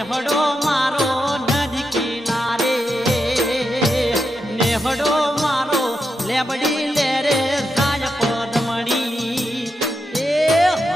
નેહડો મારો નદી કિનારે નેહડો મારો લેબડી લેરે જાય પદમણી. એ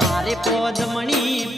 મારે પદમણી